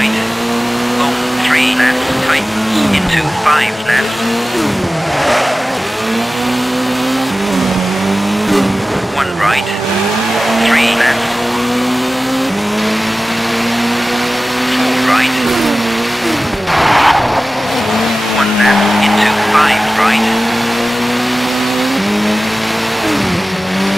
right. Long three left, tightens into five left.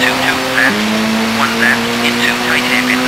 Two two left, one tight hairpin.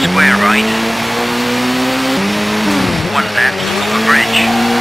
Square right. One left, over bridge.